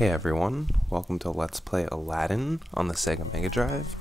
Hey everyone, welcome to Let's Play Aladdin on the Sega Mega Drive.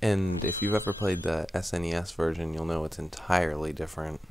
And if you've ever played the SNES version, you'll know it's entirely different.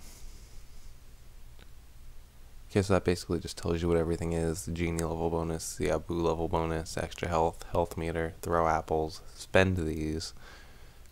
Okay, so that basically just tells you what everything is. The genie level bonus, the Abu level bonus, extra health, health meter, throw apples, spend these,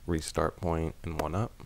restart point, and one up.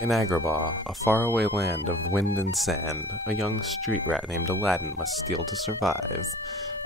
In Agrabah, a faraway land of wind and sand, a young street rat named Aladdin must steal to survive.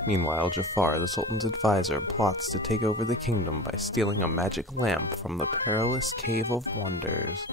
Meanwhile, Jafar, the Sultan's advisor, plots to take over the kingdom by stealing a magic lamp from the perilous Cave of Wonders.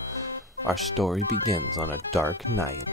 Our story begins on a dark night.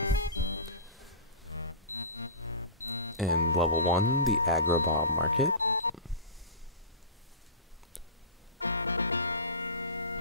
In level 1, the Agrabah Market.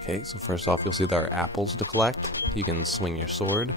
Okay, so first off, you'll see there are apples to collect. You can swing your sword.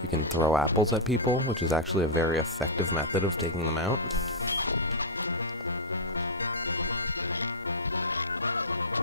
You can throw apples at people, which is actually a very effective method of taking them out.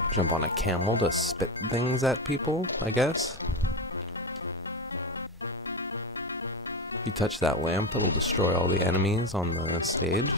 Jump on a camel to spit things at people, I guess. If you touch that lamp, it'll destroy all the enemies on the stage.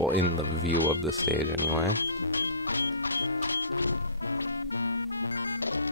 Well, in the view of the stage, anyway.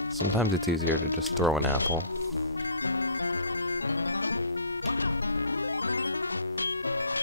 Sometimes it's easier to just throw an apple.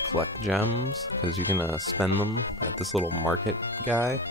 Collect gems, because you can uh, spend them at this little market guy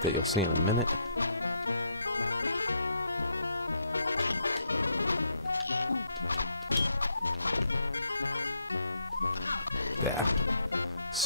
that you'll see in a minute.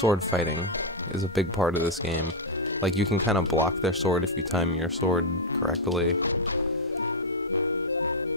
Sword fighting is a big part of this game. Like, you can kind of block their sword if you time your sword correctly.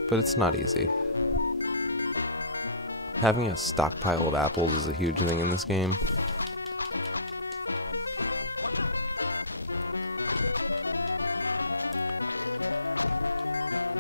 But it's not easy. Having a stockpile of apples is a huge thing in this game.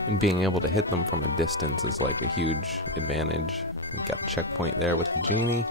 And being able to hit them from a distance is like a huge advantage. You got a checkpoint there with the genie.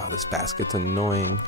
Wow, this basket's annoying.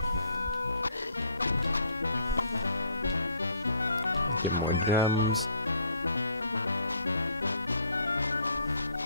Get more gems.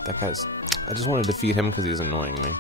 That guy's... I just want to defeat him because he's annoying me.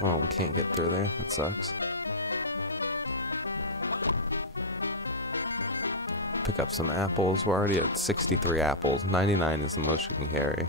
Oh, we can't get through there. That sucks. Pick up some apples. We're already at 63 apples. 99 is the most you can carry.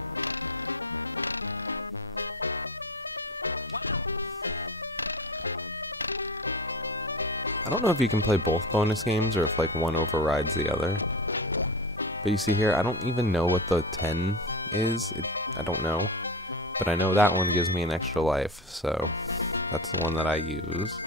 I don't know if you can play both bonus games or if like one overrides the other. But you see here, I don't even know what the 10 is. It, I don't know. But I know that one gives me an extra life, so that's the one that I use.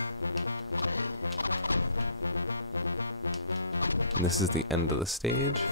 And this is the end of the stage.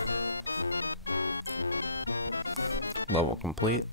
Level complete.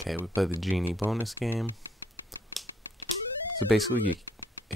Okay, we play the genie bonus game. So basically, you,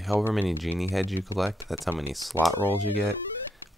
however many genie heads you collect, that's how many slot rolls you get.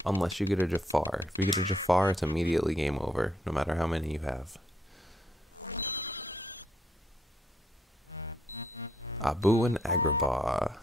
Unless you get a Jafar. If you get a Jafar, it's immediately game over, no matter how many you have. Abu and Agrabah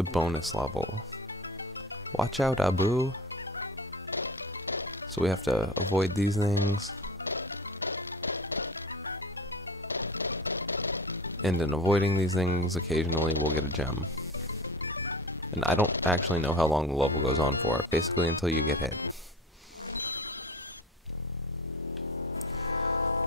the bonus level. Watch out, Abu. So we have to avoid these things. And in avoiding these things, occasionally we'll get a gem. And I don't actually know how long the level goes on for, basically until you get hit.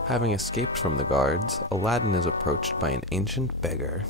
Having escaped from the guards, Aladdin is approached by an ancient beggar.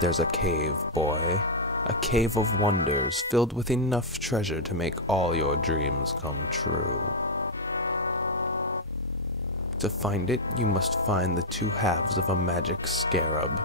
There's a cave, boy. A cave of wonders filled with enough treasure to make all your dreams come true. To find it, you must find the two halves of a magic scarab.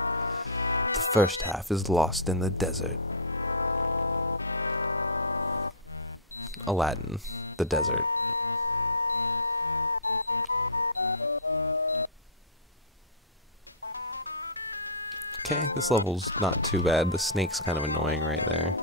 The first half is lost in the desert. Aladdin, the desert. Okay, this level's not too bad. The snake's kind of annoying right there.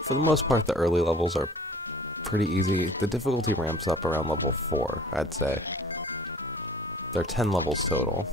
For the most part, the early levels are pretty easy. The difficulty ramps up around level 4, I'd say. There are 10 levels total.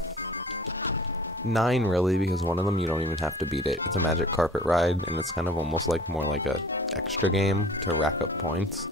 9 really, because one of them you don't even have to beat it. It's a magic carpet ride, and it's kind of almost like more like a extra game to rack up points.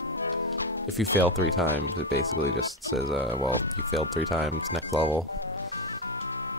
If you fail three times, it basically just says, uh, well, you failed three times, next level.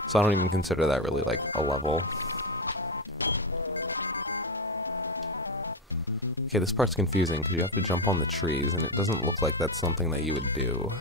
So I don't even consider that really like a level. Okay, this part's confusing because you have to jump on the trees and it doesn't look like that's something that you would do.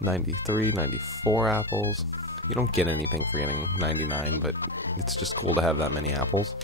Ninety-three, ninety-four apples. You don't get anything for getting 99, but it's just cool to have that many apples.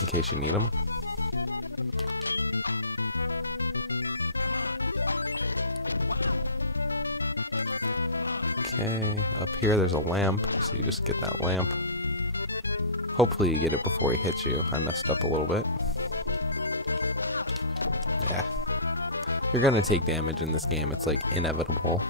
In case you need them. Okay, up here there's a lamp, so you just get that lamp. Hopefully you get it before he hits you. I messed up a little bit. Yeah. You're gonna take damage in this game, it's like inevitable.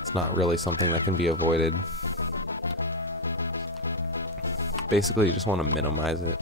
It's not really something that can be avoided. Basically, you just want to minimize it.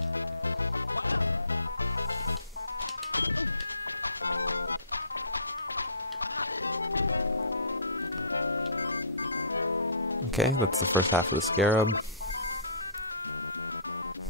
Okay, that's the first half of the scarab.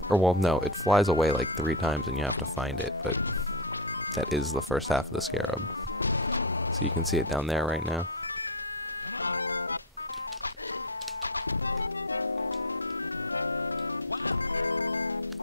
Or, well, no, it flies away like three times and you have to find it, but that is the first half of the scarab. So you can see it down there right now.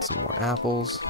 Some more apples.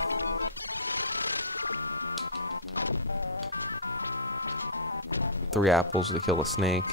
Three apples to kill a snake.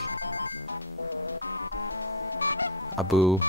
Abu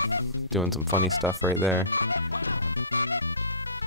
doing some funny stuff right there.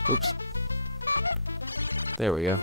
Oops. There we go.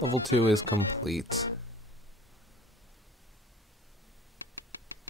Level 2 is complete.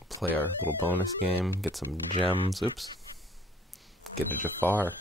Play our little bonus game, get some gems. Oops. Get a Jafar.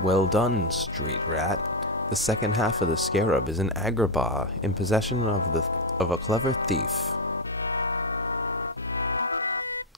Well done, Street Rat. The second half of the scarab is an Agrabah in possession of the of a clever thief.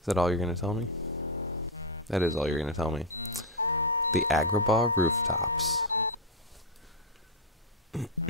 Is that all you're going to tell me? That is all you're going to tell me. The Agrabah rooftops.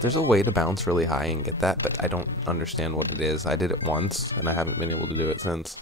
There's a way to bounce really high and get that, but I don't understand what it is. I did it once, and I haven't been able to do it since.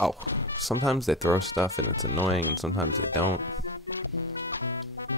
Oh, sometimes they throw stuff and it's annoying, and sometimes they don't.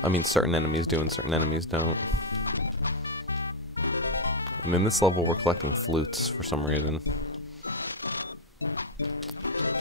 I mean, certain enemies do and certain enemies don't. And in this level, we're collecting flutes for some reason.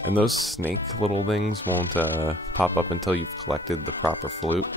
And those snake little things won't uh, pop up until you've collected the proper flute.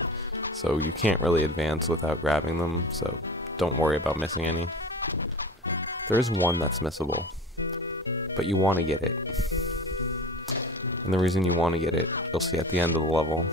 So you can't really advance without grabbing them, so don't worry about missing any. There is one that's missable, but you want to get it. And the reason you want to get it, you'll see at the end of the level.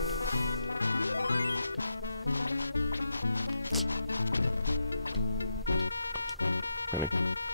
I'm gonna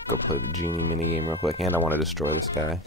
go play the genie minigame real quick, and I want to destroy this guy.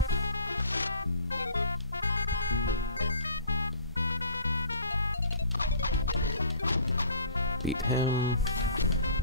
Beat him.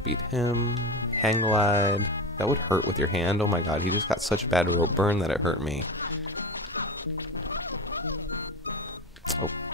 Beat him. Hang glide. That would hurt with your hand. Oh my god, he just got such bad rope burn that it hurt me.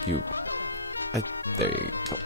You... I, there you go.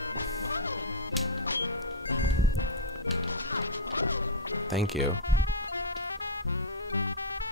Thank you.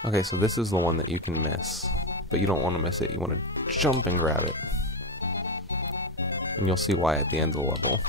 Okay, so this is the one that you can miss. But you don't want to miss it. You want to jump and grab it. And you'll see why at the end of the level.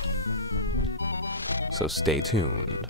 So stay tuned.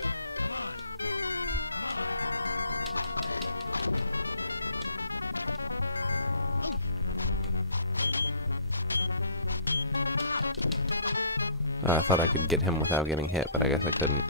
Uh, I thought I could get him without getting hit, but I guess I couldn't.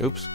Oops.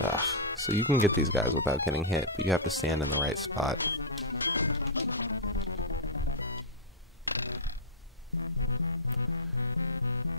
Ugh. So you can get these guys without getting hit, but you have to stand in the right spot.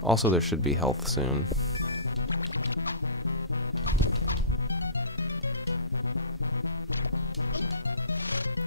Also, there should be health soon.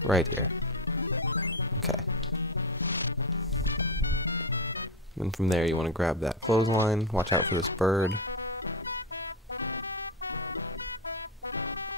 Right here. Okay. Then from there you want to grab that clothesline. Watch out for this bird.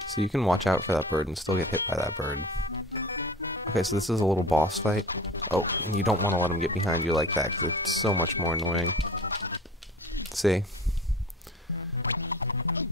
So you can watch out for that bird and still get hit by that bird. Okay, so this is a little boss fight. Oh, and you don't want to let him get behind you like that because it's so much more annoying. See?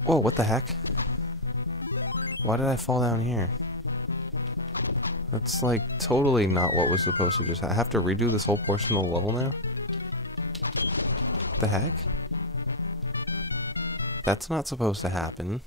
Whoa, what the heck? Why did I fall down here? That's like totally not what was supposed to just I have to redo this whole portion of the level now? The heck? That's not supposed to happen.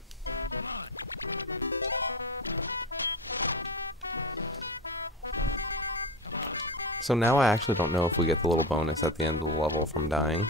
So now I actually don't know if we get the little bonus at the end of the level from dying.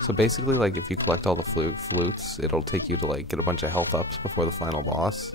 So basically, like, if you collect all the flute flutes, it'll take you to, like, get a bunch of health ups before the final boss.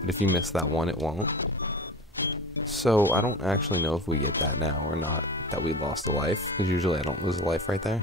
But if you miss that one, it won't. So I don't actually know if we get that now or not, that we lost a life, because usually I don't lose a life right there.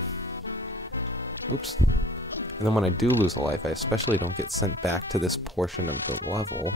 Oops. And then when I do lose a life, I especially don't get sent back to this portion of the level.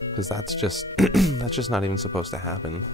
Because that's just, that's just not even supposed to happen.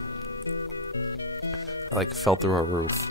I like fell through a roof.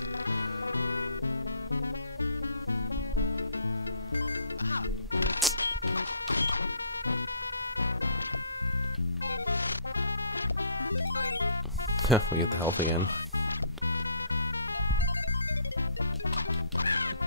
we get the health again.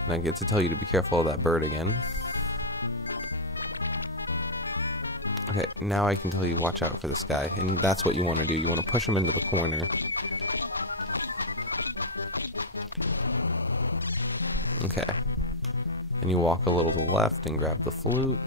And I get to tell you to be careful of that bird again. Okay, now I can tell you watch out for this guy, and that's what you want to do. You want to push him into the corner. Okay. And you walk a little to the left and grab the flute.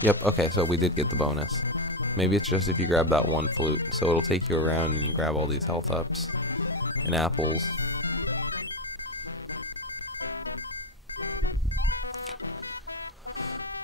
Yep, okay, so we did get the bonus. Maybe it's just if you grab that one flute. So it'll take you around and you grab all these health ups and apples.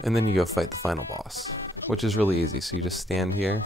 And then you go fight the final boss, which is really easy. So you just stand here,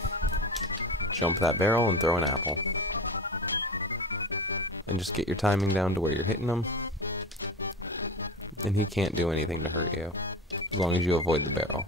jump that barrel, and throw an apple. And just get your timing down to where you're hitting him. And he can't do anything to hurt you, as long as you avoid the barrel.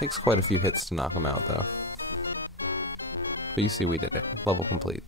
Takes quite a few hits to knock him out, though. But you see we did it. Level complete.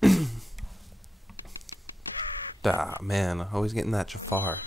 ah, man, always getting that Jafar.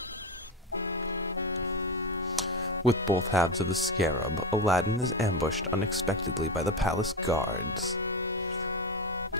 With both halves of the scarab, Aladdin is ambushed unexpectedly by the palace guards.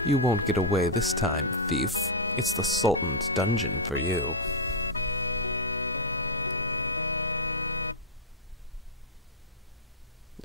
You won't get away this time, thief. It's the Sultan's dungeon for you.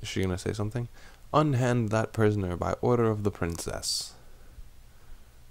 Is she gonna say something? Unhand that prisoner by order of the princess.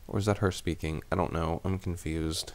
Or is that her speaking? I don't know. I'm confused.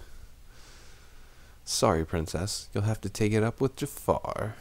Sorry, princess. You'll have to take it up with Jafar.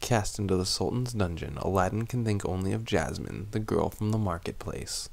Cast into the Sultan's dungeon, Aladdin can think only of Jasmine, the girl from the marketplace.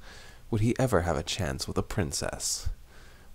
Would he ever have a chance with a princess?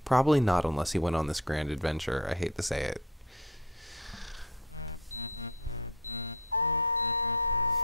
Probably not unless he went on this grand adventure. I hate to say it.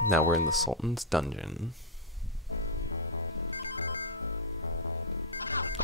Now we're in the Sultan's dungeon.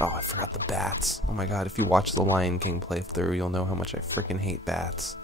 Oh, I forgot the bats. Oh my god, if you watch the Lion King playthrough, you'll know how much I freaking hate bats.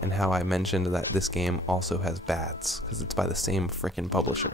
And how I mentioned that this game also has bats, because it's by the same freaking publisher.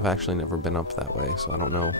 I've actually never been up that way, so I don't know.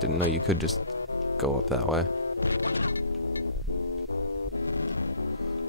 Didn't know you could just go up that way.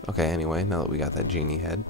Okay, anyway, now that we got that genie head.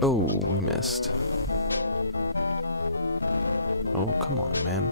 Oh, we missed. Oh, come on, man.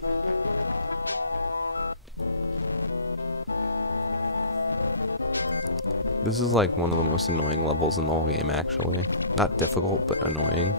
This is like one of the most annoying levels in the whole game, actually. Not difficult, but annoying.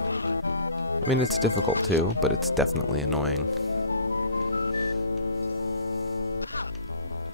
I mean, it's difficult too, but it's definitely annoying.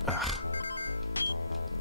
Ugh.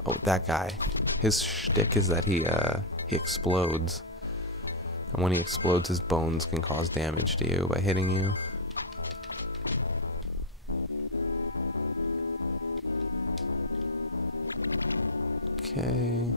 Oh, that guy. His shtick is that he, uh, he explodes. And when he explodes, his bones can cause damage to you by hitting you. Okay.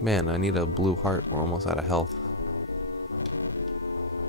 Man, I need a blue heart. We're almost out of health.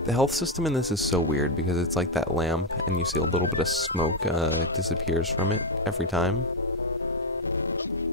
The health system in this is so weird because it's like that lamp and you see a little bit of smoke uh, disappears from it every time.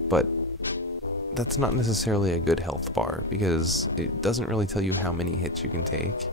But that's not necessarily a good health bar because it doesn't really tell you how many hits you can take.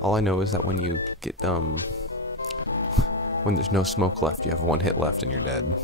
All I know is that when you get, um, when there's no smoke left, you have one hit left and you're dead.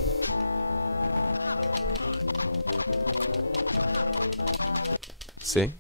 See?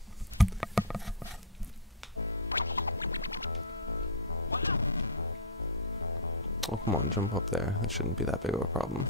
Oh, come on, jump up there. That shouldn't be that big of a problem.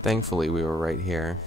Thankfully, we were right here.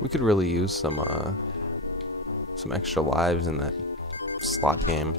We could really use some, uh, some extra lives in that slot game.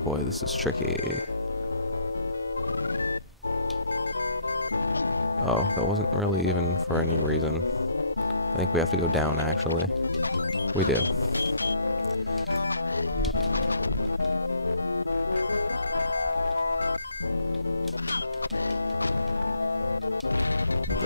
Boy, this is tricky. Oh, that wasn't really even for any reason. I think we have to go down, actually. We do.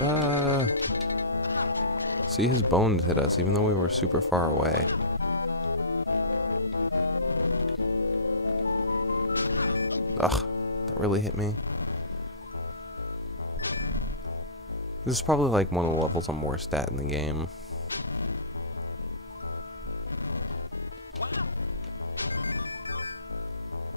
Uh, see, his bones hit us, even though we were super far away. Ugh, that really hit me. This is probably like one of the levels I'm worst at in the game.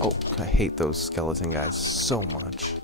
Oh, I hate those skeleton guys so much.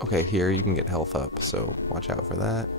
Okay, here you can get health up, so watch out for that.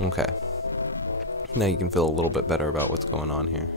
Okay. Now you can feel a little bit better about what's going on here.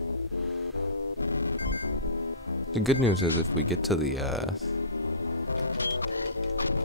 The good news is if we get to the, uh,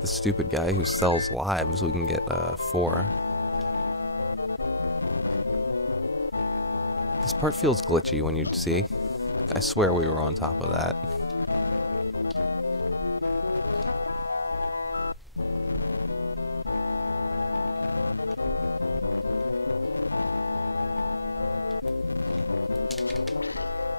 the stupid guy who sells lives, we can get, uh, four. This part feels glitchy when you see. I swear we were on top of that.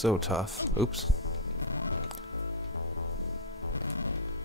So tough. Oops.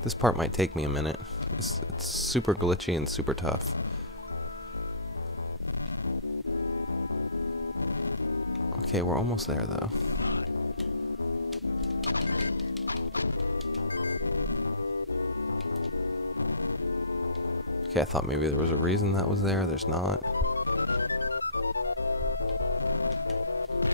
This part might take me a minute. It's, it's super glitchy and super tough. Okay, we're almost there though. Okay, I thought maybe there was a reason that was there. There's not.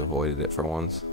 Avoided it for once.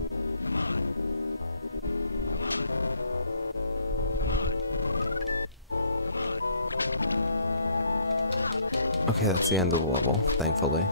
Okay, that's the end of the level, thankfully.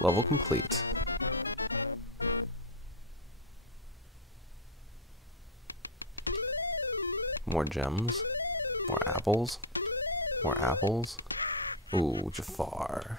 Level complete. More gems. More apples. More apples. Ooh, Jafar.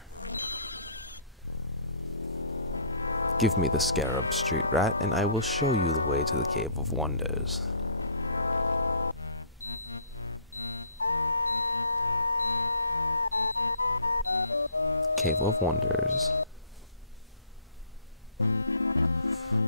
Give me the scarab, street rat, and I will show you the way to the Cave of Wonders. Cave of Wonders.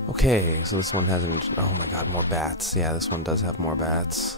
Okay, so this one has an... Oh my god, more bats. Yeah, this one does have more bats.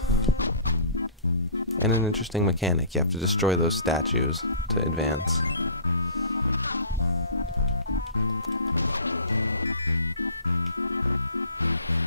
And an interesting mechanic. You have to destroy those statues to advance.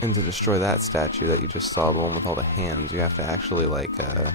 And to destroy that statue that you just saw, the one with all the hands, you have to actually, like, uh,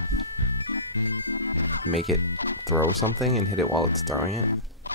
make it throw something and hit it while it's throwing it.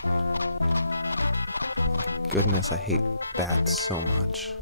My goodness, I hate bats so much.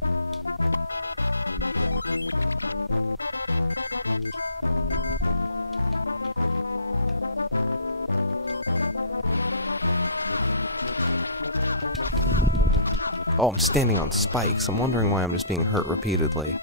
Oh, I'm standing on spikes. I'm wondering why I'm just being hurt repeatedly.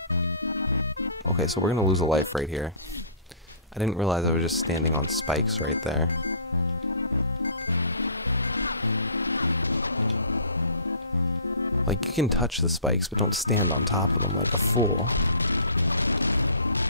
Okay, so we're gonna lose a life right here. I didn't realize I was just standing on spikes right there. Like, you can touch the spikes, but don't stand on top of them like a fool.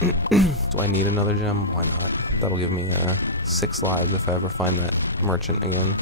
Do I need another gem? Why not? That'll give me uh, six lives if I ever find that merchant again.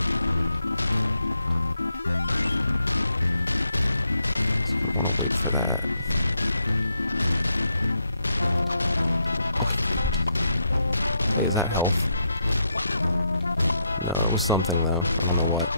For that. Okay. Hey, is that health? No, it was something though. I don't know what.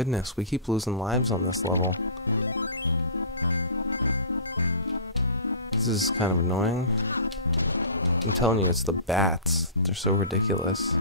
Goodness, we keep losing lives on this level. This is kind of annoying. I'm telling you, it's the bats. They're so ridiculous.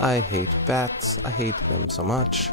I hate bats. I hate them so much.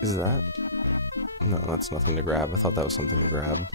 Is that? No, that's nothing to grab. I thought that was something to grab.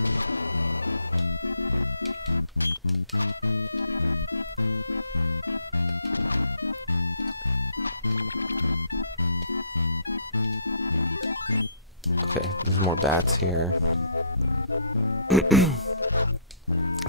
Here.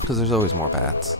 Because there's always more bats.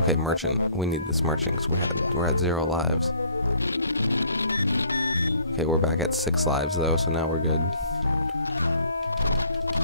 Okay, merchant. We need this merchant because we had we're at zero lives. Okay, we're back at six lives though, so now we're good.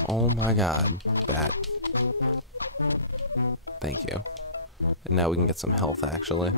Oh my god, bat. Thank you. And now we can get some health actually.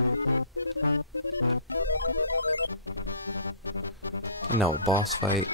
And now a boss fight.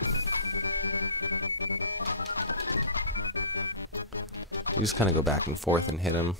You just kind of go back and forth and hit him.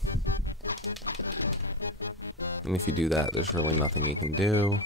And if you do that, there's really nothing you can do.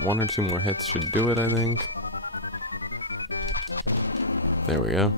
One or two more hits should do it, I think. There we go.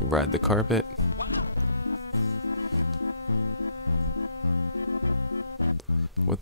You ride the carpet.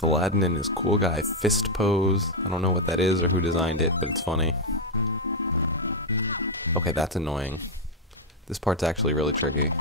Aladdin in his cool guy fist pose. I don't know what that is or who designed it, but it's funny. Okay, that's annoying. This part's actually really tricky.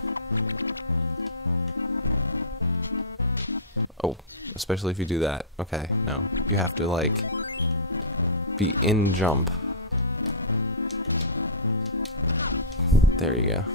Oh, especially if you do that. Okay, no. You have to, like, be in jump. There you go.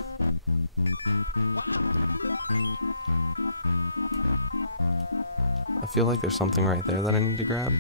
Feel like there's something right there that I need to grab.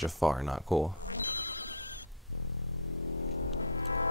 Jafar, not cool.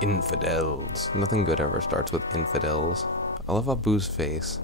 Infidels. Nothing good ever starts with infidels. I love Abu's face.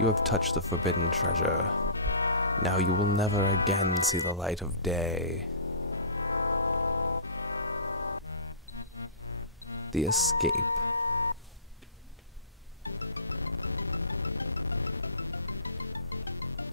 You have touched the forbidden treasure. Now you will never again see the light of day. The Escape.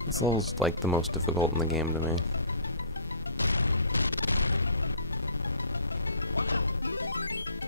This level's like the most difficult in the game to me.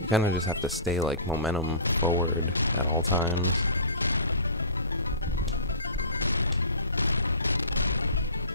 You kind of just have to stay like momentum forward at all times.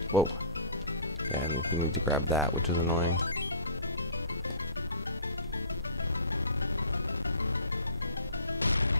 Whoa. Yeah, and you need to grab that, which is annoying.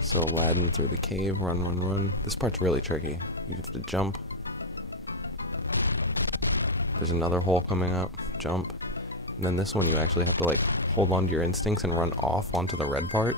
So Aladdin through the cave, run, run, run. This part's really tricky. You have to jump. There's another hole coming up. Jump. And then this one you actually have to like hold on to your instincts and run off onto the red part.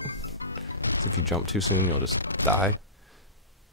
So if you jump too soon, you'll just die.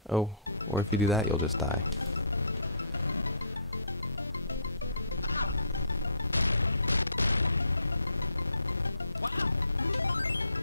Oh, or if you do that, you'll just die.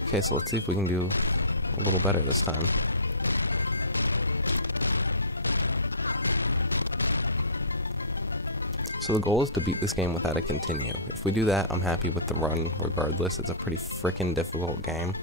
Okay, so let's see if we can do a little better this time. So the goal is to beat this game without a continue. If we do that, I'm happy with the run regardless. It's a pretty freaking difficult game.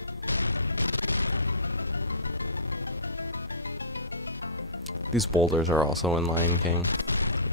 These boulders are also in Lion King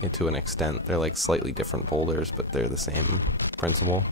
eh, to an extent. They're like slightly different boulders, but they're the same principle.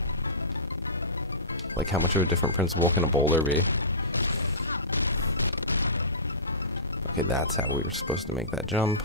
Like how much of a different principle can a boulder be? Okay, that's how we were supposed to make that jump.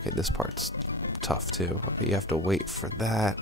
Okay, this part's tough too. Okay, you have to wait for that.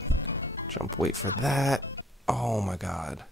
Jump, wait for that. Oh my god.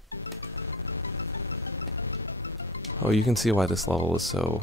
Oh, you can see why this level is so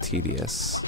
tedious.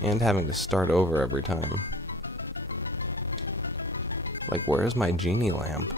And having to start over every time. Like, where's my genie lamp?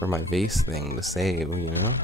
Or my vase thing to save, you know?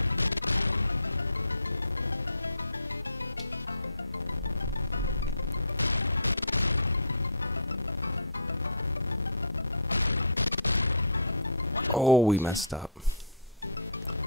Oh, we messed up.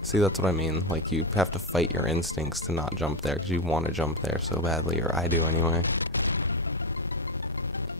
See, that's what I mean. Like, you have to fight your instincts to not jump there because you want to jump there so badly, or I do anyway.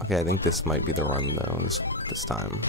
Okay, I think this might be the run though, this, this time.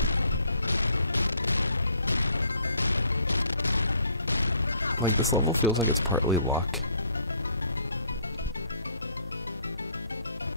Like, this level feels like it's partly luck.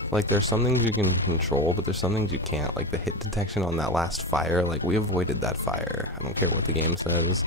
Like, there's some things you can control, but there's some things you can't. Like, the hit detection on that last fire, like, we avoided that fire. I don't care what the game says.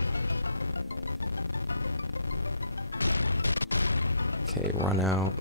Okay, run out.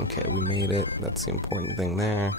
Okay, we made it. That's the important thing there.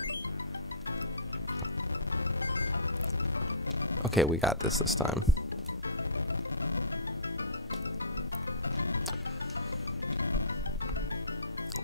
Okay, we got this this time.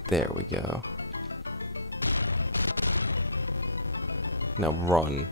There we go. Now run.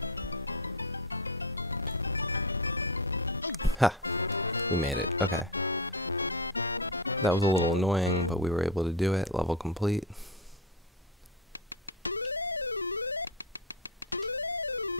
Ha! We made it. Okay. That was a little annoying, but we were able to do it. Level complete.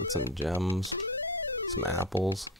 With some gems, some apples.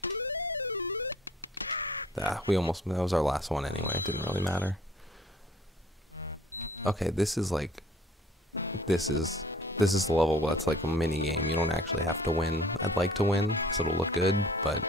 Ah, we almost, that was our last one anyway. It didn't really matter. Okay, this is like, this is, this is the level that's like a mini game. You don't actually have to win. I'd like to win, because it'll look good, but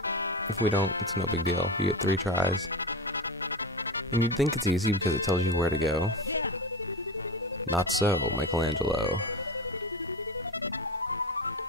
if we don't, it's no big deal. You get three tries. And you'd think it's easy because it tells you where to go. Not so, Michelangelo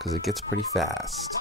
because it gets pretty fast.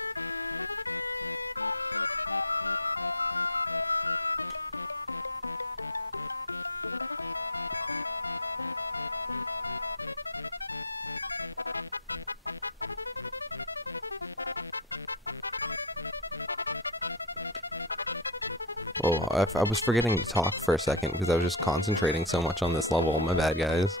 I, was forgetting to talk for a second because I was just concentrating so much on this level. My bad, guys.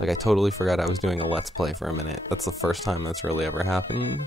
Like, I totally forgot I was doing a Let's Play for a minute. That's the first time that's really ever happened.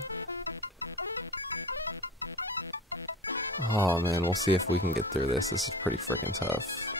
Oh, man, we'll see if we can get through this. This is pretty freaking tough.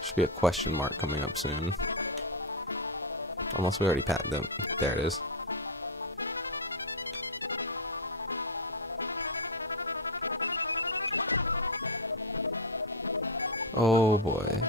Should be a question mark coming up soon. Unless we already pat them. There it is. Oh boy.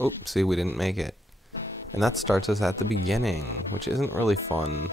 Oh, see, we didn't make it. And that starts us at the beginning, which isn't really fun.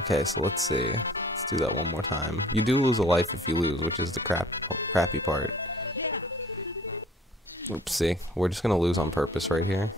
Okay, so let's see. Let's do that one more time. You do lose a life if you lose, which is the crap, crappy part. Oops, see. We're just gonna lose on purpose right here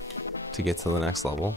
to get to the next level.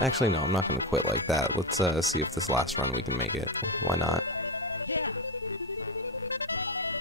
Actually, no, I'm not gonna quit like that. Let's uh, see if this last run we can make it. Why not?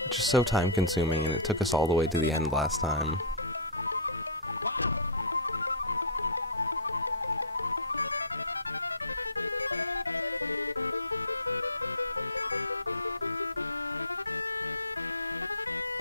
Just so time consuming and it took us all the way to the end last time.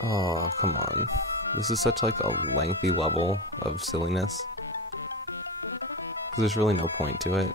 Oh, come on. This is such like a lengthy level of silliness. Because there's really no point to it.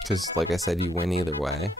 Because, like I said, you win either way.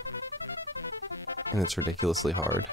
And it's ridiculously hard.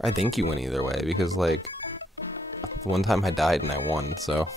I think you win either way, because, like, one time I died and I won, so...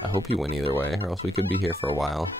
I hope you win either way, or else we could be here for a while.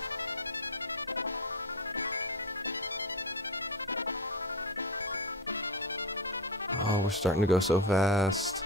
We're starting to go so fast.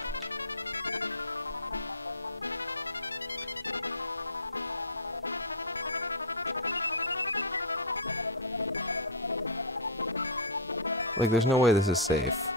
Like, there's no way this is safe.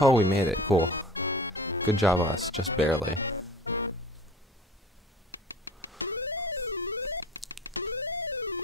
Oh, we made it. Cool. Good job us. Just barely.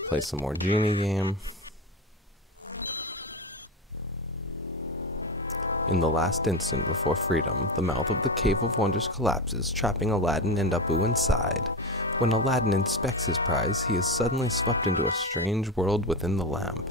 Play some more Genie game. In the last instant before freedom, the mouth of the Cave of Wonders collapses, trapping Aladdin and Abu inside. When Aladdin inspects his prize, he is suddenly swept into a strange world within the lamp.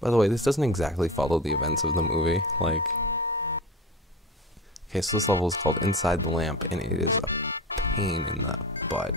By the way, this doesn't exactly follow the events of the movie. Like, Okay, so this level is called Inside the Lamp, and it is a pain in the butt.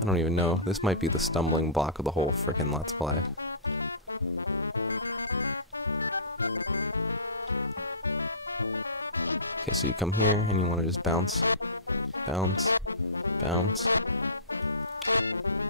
I don't even know. This might be the stumbling block of the whole freaking Let's Play. Okay, so you come here and you want to just bounce, bounce, bounce.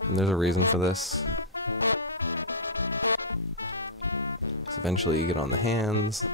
And there's a reason for this. Because eventually you get on the hands,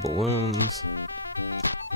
balloons,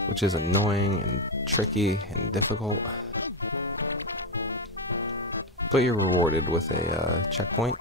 which is annoying and tricky and difficult. But you're rewarded with a uh, checkpoint.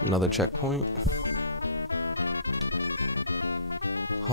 Another checkpoint.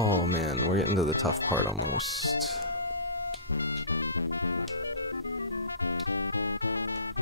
Oh man, we're getting to the tough part almost.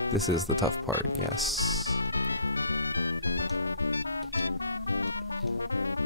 This is the tough part, yes.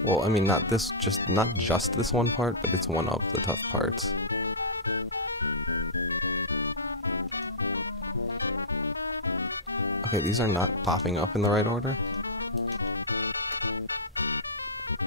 Well, I mean, not this, just, not just this one part, but it's one of the tough parts. Okay, these are not popping up in the right order.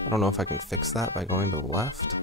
I don't know if I can fix that by going to the left.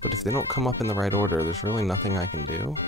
But if they don't come up in the right order, there's really nothing I can do.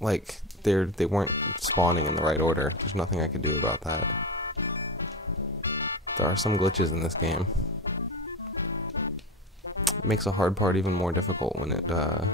Like, they're, they weren't spawning in the right order. There's nothing I can do about that. There are some glitches in this game. It makes a hard part even more difficult when it, uh,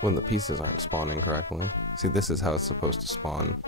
when the pieces aren't spawning correctly. See, this is how it's supposed to spawn.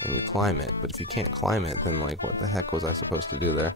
And you climb it, but if you can't climb it, then like, what the heck was I supposed to do there?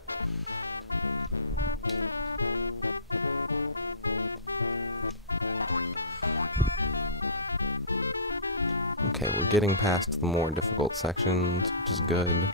Okay, we're getting past the more difficult sections, which is good.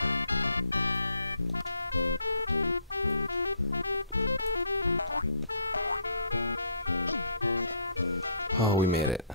Oh, we made it.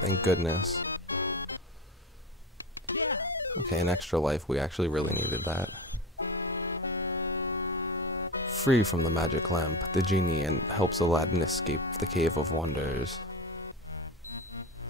Thank goodness. Okay, an extra life. We actually really needed that. Free from the magic lamp, the genie and helps Aladdin escape the Cave of Wonders.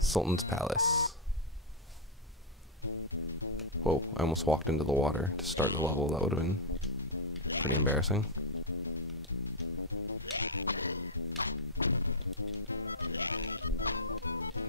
Sultan's Palace. Whoa, I almost walked into the water to start the level. That would have been pretty embarrassing.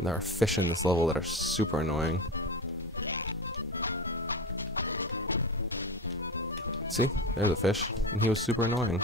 There are fish in this level that are super annoying. See? There's a fish. And he was super annoying.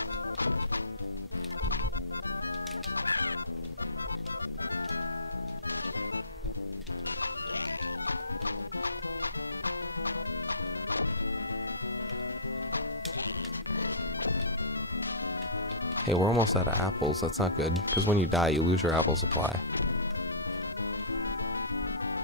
Hey, we're almost out of apples. That's not good. Because when you die, you lose your apple supply.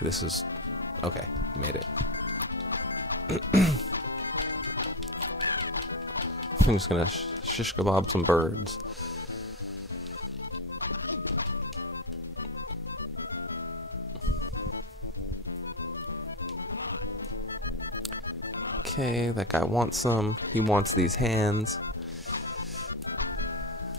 This is... Okay, made it. I'm just gonna sh shish kebab some birds. Okay, that guy wants some. He wants these hands.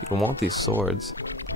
You don't want these swords.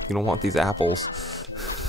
You don't want these apples.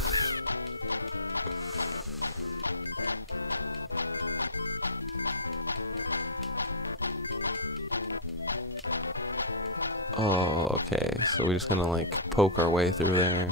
Oh, okay. So we're just gonna like poke our way through there.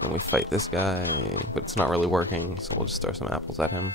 Then we fight this guy, but it's not really working, so we'll just throw some apples at him.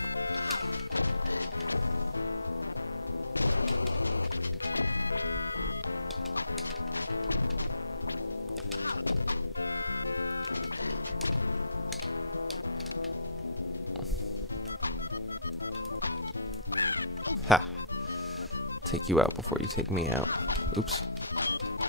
Take you out before you take me out. Oops.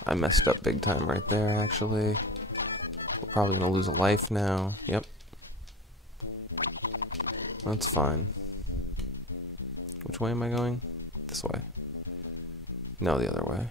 I messed up big time right there, actually. We're probably gonna lose a life now. Yep. That's fine. Which way am I going? This way. No, the other way.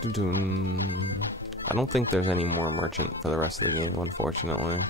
Doo I don't think there's any more merchant for the rest of the game, unfortunately.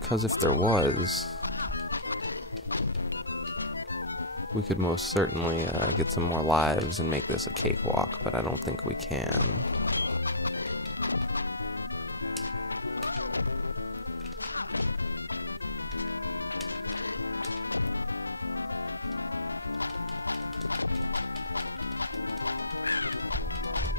Because if there was, we could most certainly uh, get some more lives and make this a cakewalk, but I don't think we can.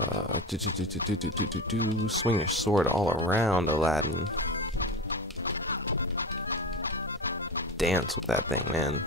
Uh, do, do, do, do, do, do, do, do, swing your sword all around, Aladdin. Dance with that thing, man.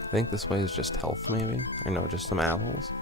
I think this way is just health, maybe? Or no, just some apples?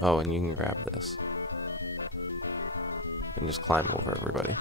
Oh, and you can grab this and just climb over everybody.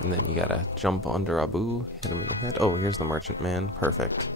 And then you gotta jump under Abu, hit him in the head. Oh, here's the merchant man. Perfect.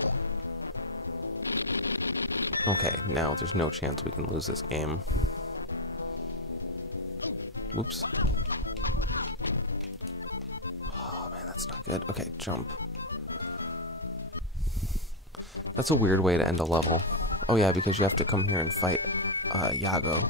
Okay, now there's no chance we can lose this game. Whoops. Oh man, that's not good. Okay, jump. That's a weird way to end a level. Oh yeah, because you have to come here and fight uh, Iago.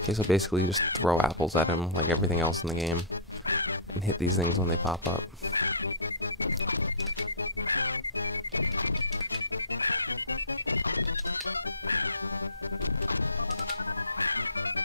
Okay, so basically you just throw apples at him like everything else in the game. And hit these things when they pop up.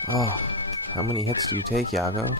Oh, how many hits do you take, Iago?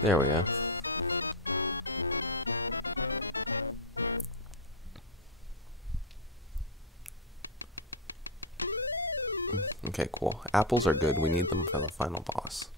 There we go. Okay, cool. Apples are good. We need them for the final boss.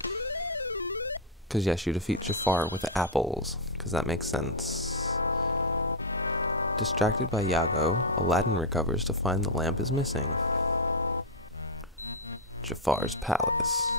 Because yes, you defeat Jafar with apples. Because that makes sense. Distracted by Iago, Aladdin recovers to find the lamp is missing. Jafar's palace.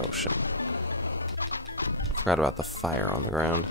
Oh, Ocean. Forgot about the fire on the ground.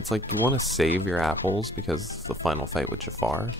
It's like you want to save your apples because the final fight with Jafar,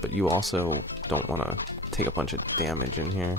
but you also don't want to take a bunch of damage in here.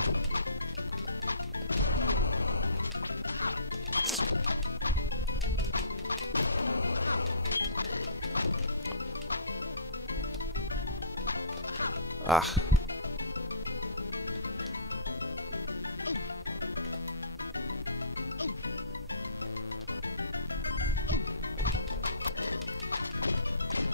Ah.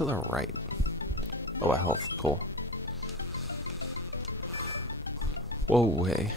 To the right? Oh, a health. Cool. Whoa, hey.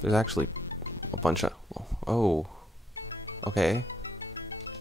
There's actually a bunch of... Oh. Okay.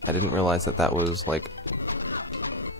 I didn't realize that that was, like...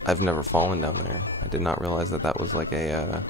I've never fallen down there. I did not realize that that was, like, a, uh...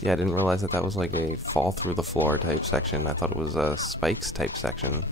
Yeah, I didn't realize that that was, like, a fall through the floor type section. I thought it was a spikes type section.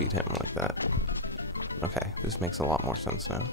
Feed him like that. Okay, this makes a lot more sense now.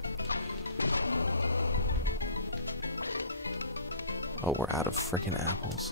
Oh, we're out of freaking apples.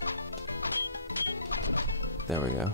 There we go.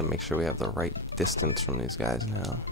Gotta make sure we have the right distance from these guys now.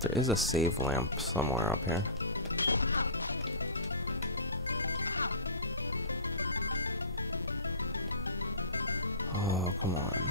There is a save lamp somewhere up here. Oh, come on.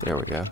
There we go.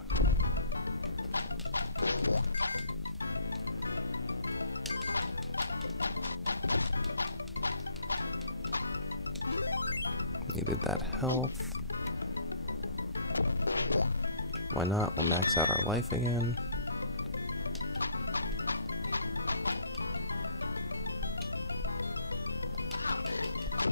Why not? We'll max out our life again.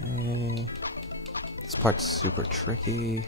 Okay. This part's super tricky.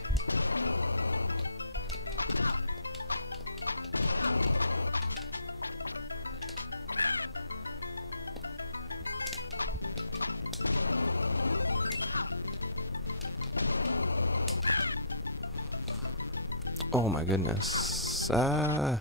Goodness. Uh,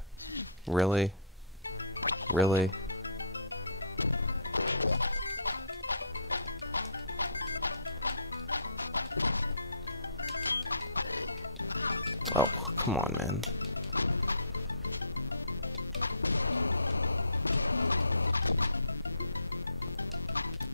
really? Really? Oh, come on, man.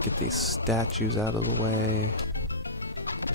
Get these statues out of the way.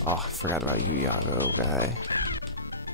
Oh, I forgot about you, Iago guy.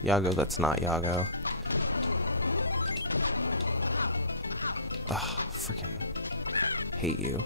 Iago that's not Iago. Hate you.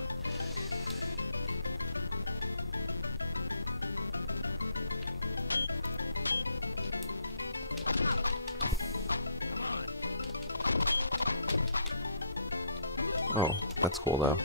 Oh, that's cool though.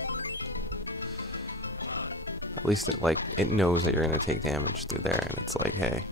At least it like it knows that you're gonna take damage through there and it's like, hey,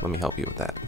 let me help you with that.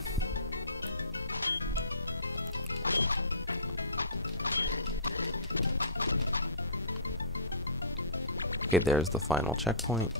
Okay, there's the final checkpoint.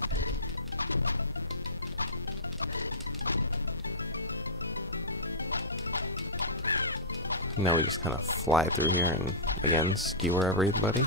Now we just kind of fly through here and again skewer everybody.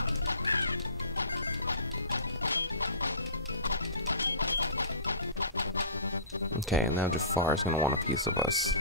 Okay, and now Jafar is going to want a piece of us.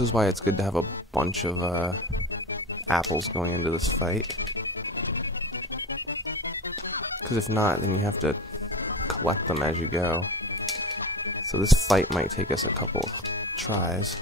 This is why it's good to have a bunch of uh, apples going into this fight. Because if not, then you have to collect them as you go. So this fight might take us a couple tries.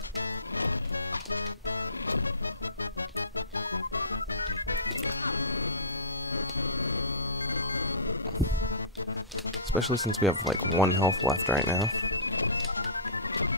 Especially since we have like one health left right now.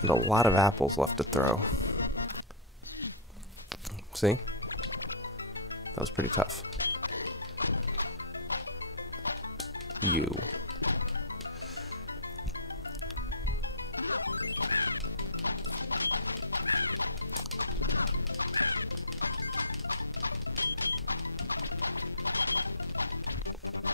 And a lot of apples left to throw. See? That was pretty tough. You.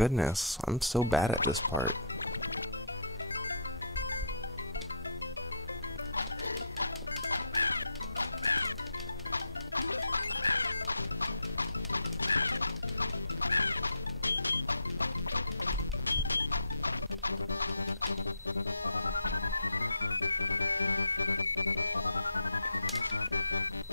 Goodness, I'm so bad at this part.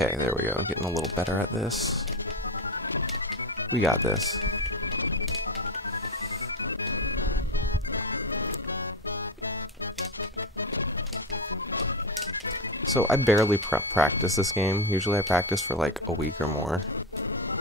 Okay, there we go. Getting a little better at this. We got this. So I barely practice this game. Usually I practice for like a week or more.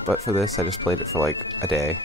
But for this, I just played it for like a day.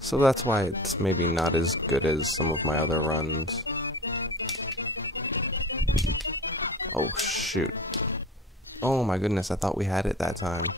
So that's why it's maybe not as good as some of my other runs. shoot. Oh my goodness, I thought we had it that time.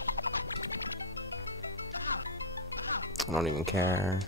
I don't even care.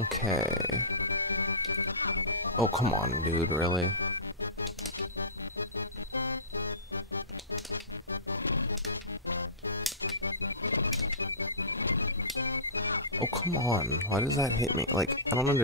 Okay. Oh, come on, dude, really?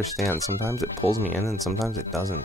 Understand. Sometimes it pulls me in and sometimes it doesn't.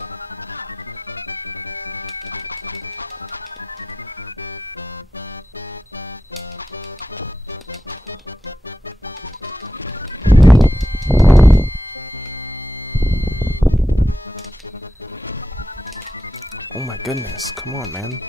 Oh my goodness, come on, man.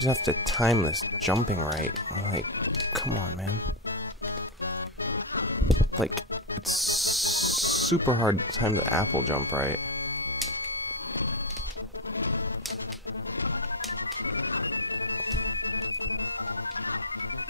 Just have to time this jumping right. Like, come on, man. Like, it's super hard to time the apple jump right.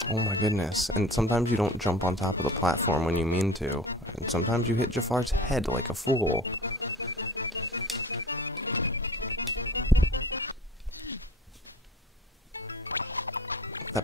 Oh my goodness. And sometimes you don't jump on top of the platform when you mean to. And sometimes you hit Jafar's head like a fool.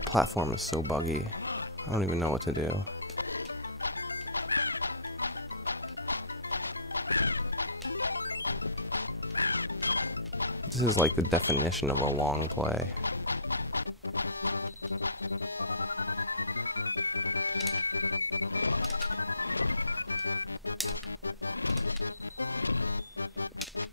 Platform is so buggy. I don't even know what to do. This is like the definition of a long play.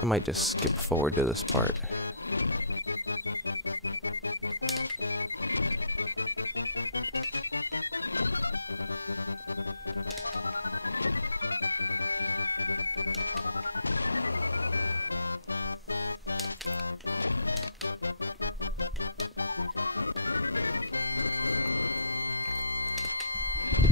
I might just skip forward to this part.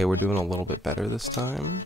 Okay, we're doing a little bit better this time.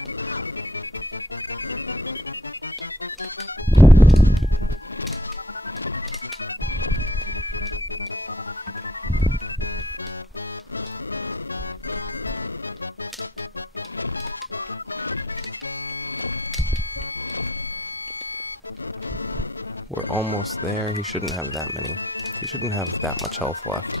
We're almost there. He shouldn't have that many. He shouldn't have that much health left.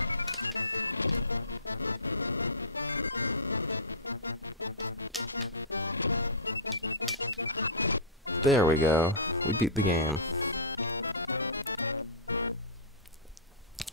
There we go. We beat the game.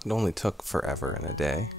It only took forever in a day.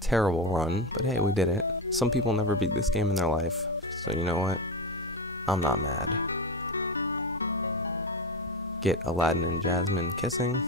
Terrible run, but hey, we did it. Some people never beat this game in their life, so you know what? I'm not mad. Get Aladdin and Jasmine kissing,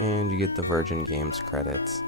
and you get the Virgin Games credits.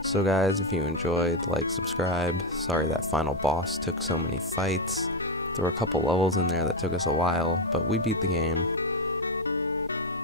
So guys, if you enjoyed, like, subscribe. Sorry that final boss took so many fights. There were a couple levels in there that took us a while, but we beat the game.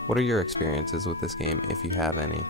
What are your experiences with this game, if you have any?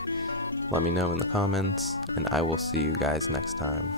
Let me know in the comments, and I will see you guys next time.